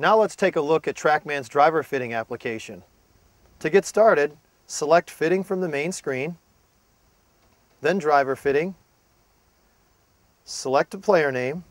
Now let's take a look at TrackMan's driver fitting application. To get started, select Fitting from the main screen, then Driver Fitting, select a player name,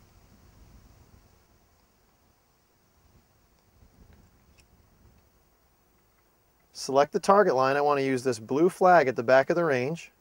select the target line. I want to use this blue flag at the back of the range.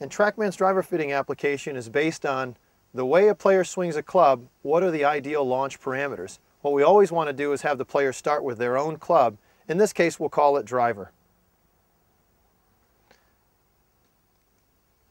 And TrackMan's driver fitting application is based on the way a player swings a club, what are the ideal launch parameters? What we always want to do is have the player start with their own club. In this case, we'll call it driver.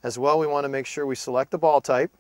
As well, we want to make sure we select the ball type.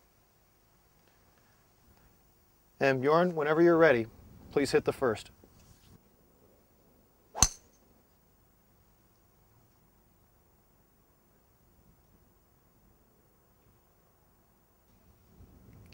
And Bjorn, whenever you're ready, please hit the first.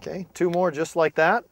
Okay, two more just like that.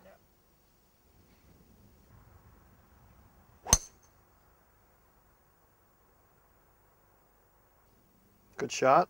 Good shot.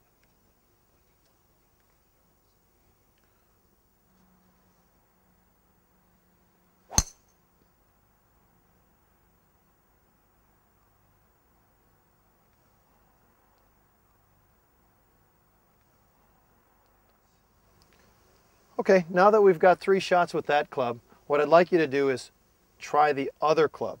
Okay, now that we've got three shots with that club, what I'd like you to do is try the other club.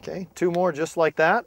Okay, two more just like that.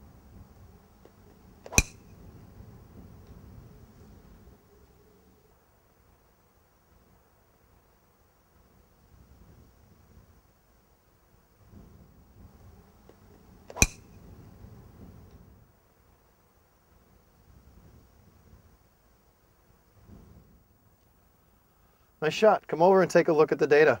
Nice shot. Come over and take a look at the data.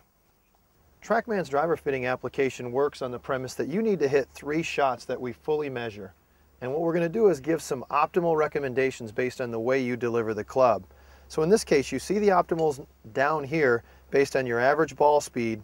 TrackMan's driver fitting application works on the premise that you need to hit three shots that we fully measure. And what we're going to do is give some optimal recommendations based on the way you deliver the club. So in this case, you see the optimals down here based on your average ball speed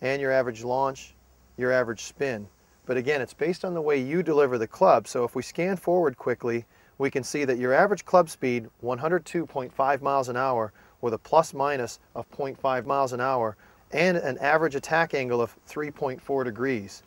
and your average launch, your average spin. But again, it's based on the way you deliver the club. So if we scan forward quickly, we can see that your average club speed, 102.5 miles an hour, with a plus minus of 0.5 miles an hour, and an average attack angle of 3.4 degrees.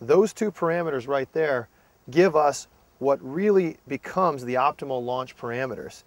Those two parameters right there give us what really becomes the optimal launch parameters.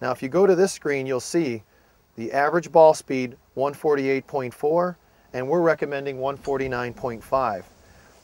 Now if you go to this screen, you'll see the average ball speed 148.4 and we're recommending 149.5.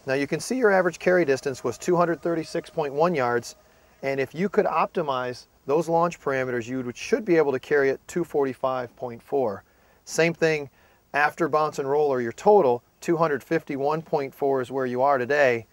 Now you can see your average carry distance was 236.1 yards and if you could optimize those launch parameters, you should be able to carry it 245.4. Same thing after bounce and roller, your total 251.4 is where you are today.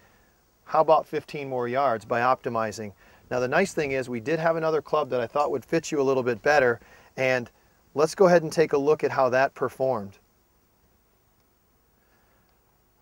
How about 15 more yards by optimizing? Now the nice thing is we did have another club that I thought would fit you a little bit better and let's go ahead and take a look at how that performed.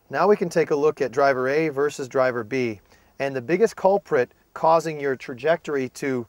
Now we can take a look at driver A versus driver B. And the biggest culprit causing your trajectory to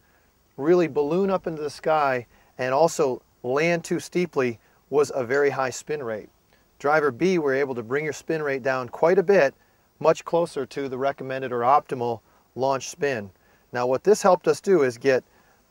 really balloon up into the sky and also land too steeply was a very high spin rate. Driver B were able to bring your spin rate down quite a bit, much closer to the recommended or optimal launch spin. Now what this helped us do is get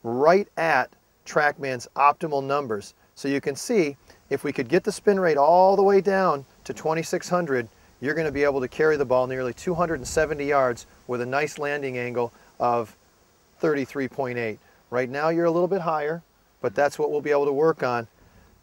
right at TrackMan's optimal numbers. So you can see if we could get the spin rate all the way down to 2600, you're going to be able to carry the ball nearly 270 yards with a nice landing angle of 33.8. Right now you're a little bit higher, but that's what we'll be able to work on.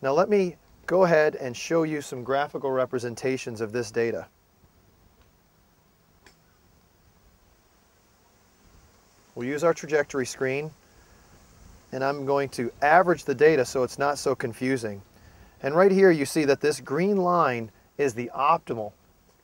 Now let me go ahead and show you some graphical representations of this data. We'll use our trajectory screen and I'm going to average the data so it's not so confusing. And right here you see that this green line is the optimal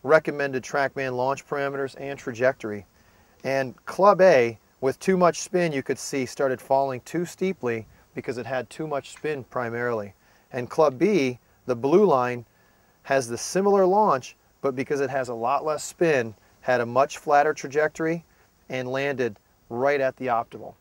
recommended TrackMan launch parameters and trajectory. And Club A, with too much spin, you could see started falling too steeply because it had too much spin primarily. And Club B, the blue line, has the similar launch, but because it has a lot less spin, had a much flatter trajectory and landed right at the optimal.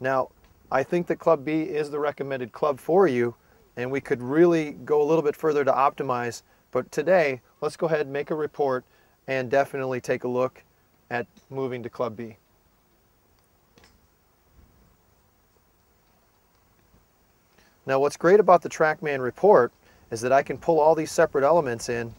Now, I think that Club B is the recommended club for you, and we could really go a little bit further to optimize. But today, let's go ahead and make a report and definitely take a look at moving to Club B. Now what's great about the TrackMan report is that I can pull all these separate elements in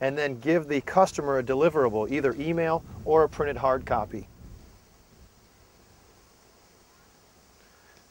and then give the customer a deliverable, either email or a printed hard copy.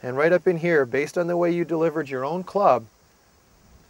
And right up in here, based on the way you delivered your own club,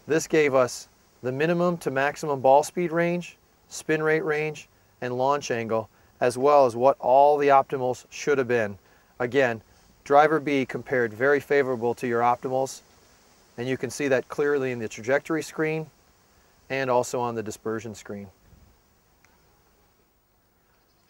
this gave us the minimum to maximum ball speed range, spin rate range, and launch angle, as well as what all the optimals should have been. Again, driver B compared very favorable to your optimals, and you can see that clearly in the trajectory screen and also on the dispersion screen.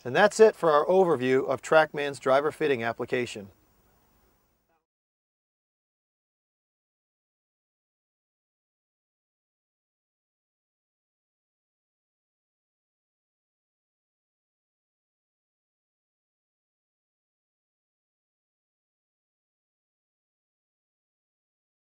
And that's it for our overview of TrackMan's driver fitting application.